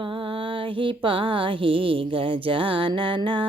पाहि पाहि गजानना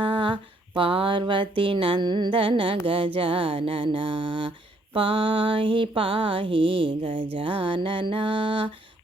पार्वतीनन्दन गजानना पाहि पाहि गजानना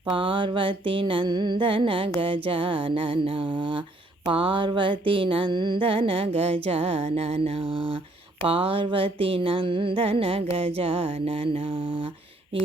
पार्वतीनन्दन गजानना पार्वतीनन्दन गजानना पार्वतीनन्दन गजानना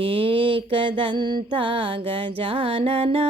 एकदन्ता गजानना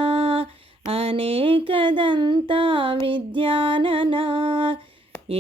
अनेकदन्ता विद्यानना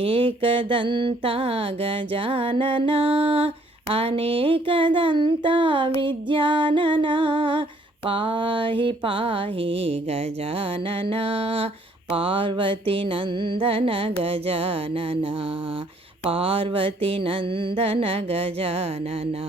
एकदन्ता गजानना अनेकदन्ता विद्यानना पाहि पाहि गजानना पार्वतीनन्दन गजानना पार्वतीनन्दन गजानना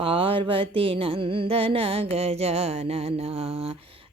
पार्वतीनन्दन गजानना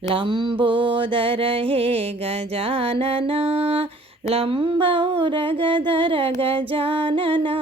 लम्बोदर हे गजानना लम्बौरगदर गजानना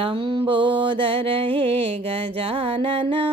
लम्बोदर हे गजानना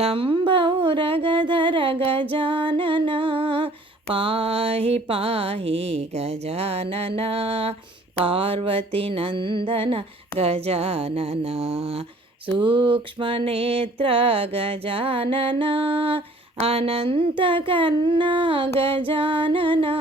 लम्बौरगदर गजानना पाहि पाहि गजानना पार्वतीनन्दन गजानना सूक्ष्मनेत्र गजानना अनन्तकर्णा गजानना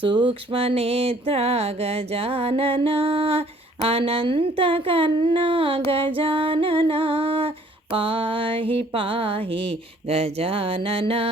सूक्ष्मनेत्र गजानना अनन्तकर्णा गजानना पाहि पाहि गजानना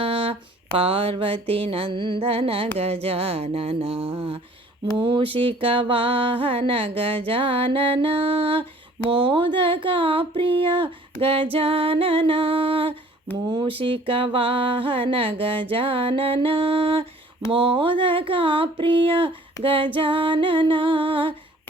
पार्वतीनन्दन गजानना मूषिकवाहन गजानना मोदकाप्रिय गजानना मूषिकवाहन गजानना मोदकाप्रिय गजानना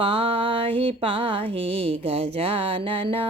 पाहि पाहि गजानना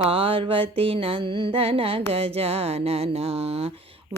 पार्वतीनन्दन गजानना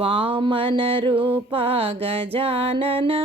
वामनरूपा गजानना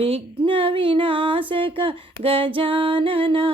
विघ्नविनाशक गजानना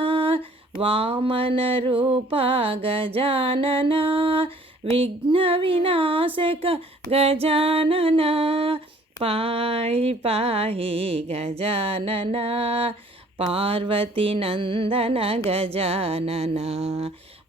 वामनरूपा गजानना విఘ్న వినాశక గజానన. పాయి పాయి గజానన. పార్వతి నందన గజానన.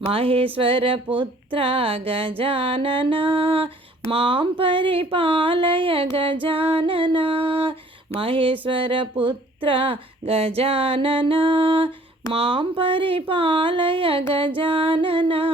మహేశ్వర పుత్ర గజానన. మాం పరిపాలయ గజానన. మహేశ్వర పుత్ర గజానన. మాం పరిపాలయ గజాననా.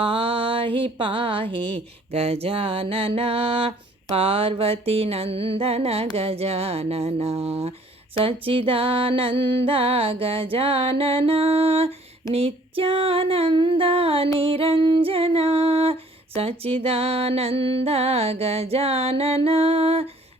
पाहि पाहि गजानना पार्वतीनन्दन गजानना सच्चिदानन्दा गजानना नित्यानन्दा निरञ्जना सच्चिदानन्दा गजानना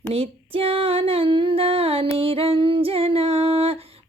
नित्यानन्दा निरञ्जना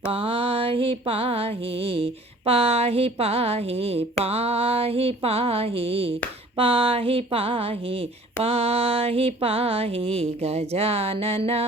पाहि पाहि पाहि पाहि पाहि पाहि पाहि पाहि पाहि पाहि गजानना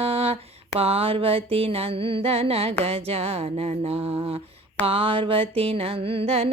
पार्वतीनन्दन गजानना पार्वतीनन्दन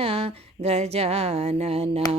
गजानना